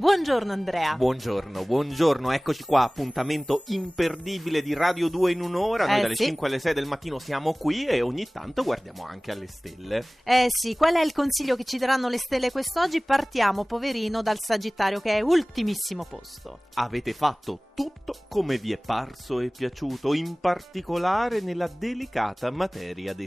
Buongiorno Andrea. Buongiorno, buongiorno, eccoci qua, appuntamento imperdibile di Radio 2 in un'ora, noi Eh, dalle sì. 5 alle 6 del mattino siamo qui e ogni tanto guardiamo anche alle stelle. Eh sì, qual è il consiglio che ci daranno le stelle quest'oggi? Partiamo, poverino, dal Sagittario che è ultimissimo posto. Avete fatto tutto come vi è parso e piaciuto, in particolare nella delicata materia dei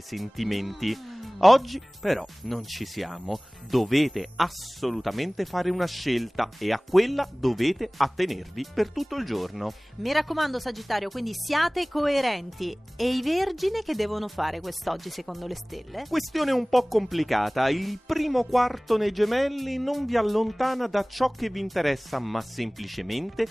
sentimenti. Mm. Oggi però non ci siamo, dovete assolutamente fare una scelta e a quella dovete attenervi per tutto il giorno. Mi raccomando Sagittario, quindi siate coerenti. E i vergini che devono fare quest'oggi secondo le stelle? Questione un po' complicata, il primo quarto nei gemelli non vi allontana da ciò che vi interessa, ma semplicemente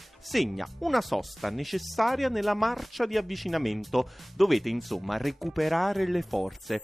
segna una sosta necessaria nella marcia di avvicinamento. Dovete insomma recuperare le forze,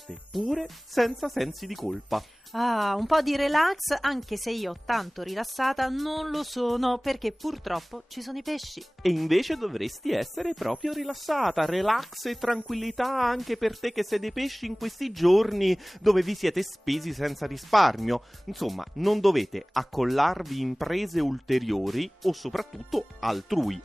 riposate pure senza sensi di colpa. Ah, un po' di relax, anche se io tanto rilassata non lo sono, perché purtroppo ci sono i pesci. E invece dovresti essere proprio rilassata, relax e tranquillità anche per te che sei dei pesci in questi giorni dove vi siete spesi senza risparmio. Insomma, non dovete accollarvi imprese ulteriori o soprattutto altrui,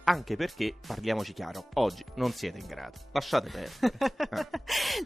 anche perché, parliamoci chiaro, oggi non siete in grado. Lasciate perdere. Eh.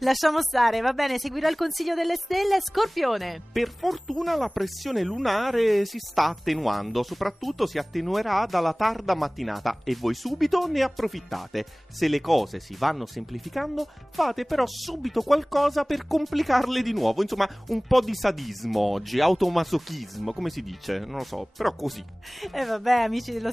Lasciamo stare, va bene, seguirò il consiglio delle stelle. Scorpione. Per fortuna la pressione lunare si sta attenuando, soprattutto si attenuerà dalla tarda mattinata e voi subito ne approfittate. Se le cose si vanno semplificando, fate però subito qualcosa per complicarle di nuovo. Insomma, un po' di sadismo oggi, automasochismo, come si dice? Non lo so, però così. E vabbè, amici dello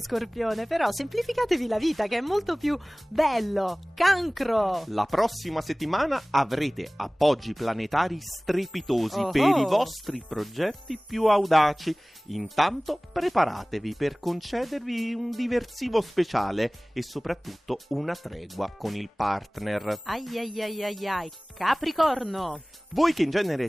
Scorpione, però semplificatevi la vita che è molto più bello. Cancro. La prossima settimana avrete appoggi planetari strepitosi Oh per oh. i vostri progetti più audaci. Intanto preparatevi per concedervi un diversivo speciale e soprattutto una tregua con il partner. Ai ai ai ai ai. Capricorno. Voi che in genere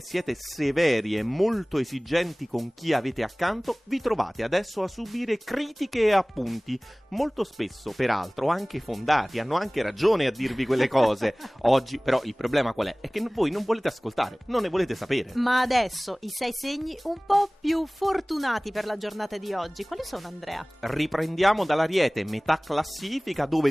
siete severi e molto esigenti con chi avete accanto, vi trovate adesso a subire critiche e appunti, molto spesso peraltro anche fondati, hanno anche ragione a dirvi quelle cose. Oggi però il problema qual è? È che voi non volete ascoltare, non ne volete sapere. Ma adesso i sei segni un po' più fortunati per la giornata di oggi. Quali sono, Andrea? Riprendiamo dall'Ariete, metà classifica, dove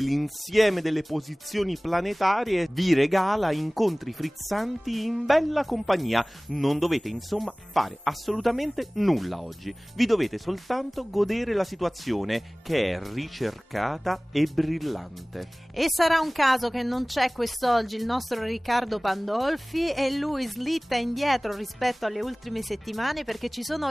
l'insieme delle posizioni planetarie vi regala incontri frizzanti in bella compagnia. Non dovete insomma fare assolutamente nulla oggi. Vi dovete soltanto godere la situazione che è ricercata e brillante. E sarà un caso che non c'è quest'oggi il nostro Riccardo Pandolfi e lui slitta indietro rispetto alle ultime settimane perché ci sono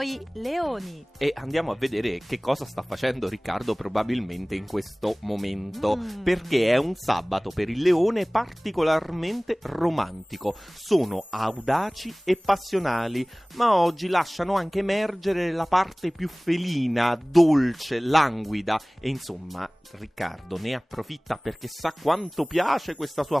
i leoni. E andiamo a vedere che cosa sta facendo Riccardo probabilmente in questo momento. Mm. Perché è un sabato per il leone particolarmente romantico. Sono audaci e passionali, ma oggi lasciano anche emergere la parte più felina, dolce, languida. E insomma, Riccardo ne approfitta perché sa quanto piace questa sua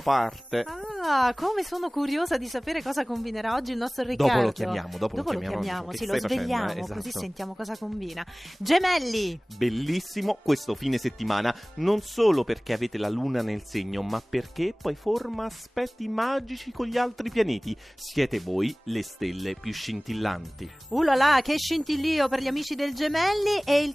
parte. Ah, come sono curiosa di sapere cosa combinerà oggi il nostro Riccardo. Dopo lo chiamiamo, dopo, Dopo lo chiamiamo. Che sì, lo facendo, svegliamo, eh? così Esatto. sentiamo cosa combina. Gemelli! Bellissimo questo fine settimana, non solo perché avete la luna nel segno, ma perché poi forma aspetti magici con gli altri pianeti. Siete voi le stelle più scintillanti. Ulala, che scintillio per gli amici del Gemelli e il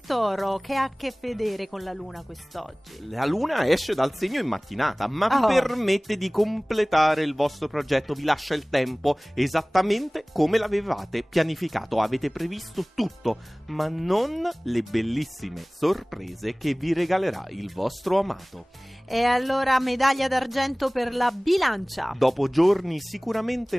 Toro, che ha a che vedere con la luna quest'oggi. La luna esce dal segno in mattinata, ma Oh. permette di completare il vostro progetto, vi lascia il tempo esattamente come l'avevate pianificato. Avete previsto tutto, ma non le bellissime sorprese che vi regalerà il vostro amato. E allora medaglia d'argento per la bilancia. Dopo giorni sicuramente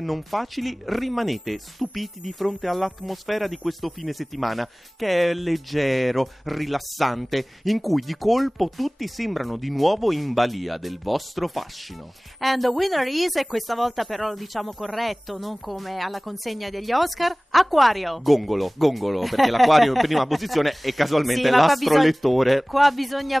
non facili, rimanete stupiti di fronte all'atmosfera di questo fine settimana, che è leggero, rilassante, in cui di colpo tutti sembrano di nuovo in balia del vostro fascino. And the winner is, e questa volta però lo diciamo corretto, non come alla consegna degli Oscar, Aquario. Gongolo, gongolo, perché l'acquario in prima posizione è casualmente Sì, ma qua l'astrolettore. Qua bisogna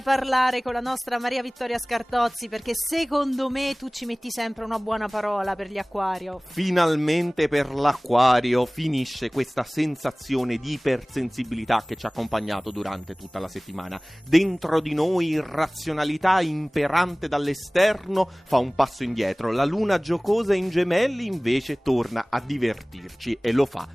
parlare con la nostra Maria Vittoria Scartozzi perché secondo me tu ci metti sempre una buona parola per gli Aquario. Finalmente per l'acquario finisce questa sensazione di ipersensibilità che ci ha accompagnato durante tutta la settimana. Dentro di noi irrazionalità imperante dall'esterno fa un passo indietro. La luna giocosa in gemelli invece torna a divertirci e lo fa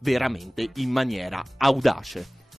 veramente in maniera audace.